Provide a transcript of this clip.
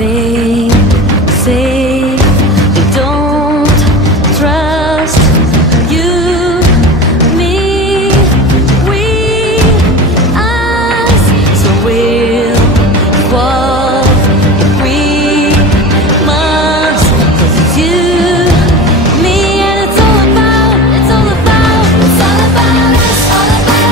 de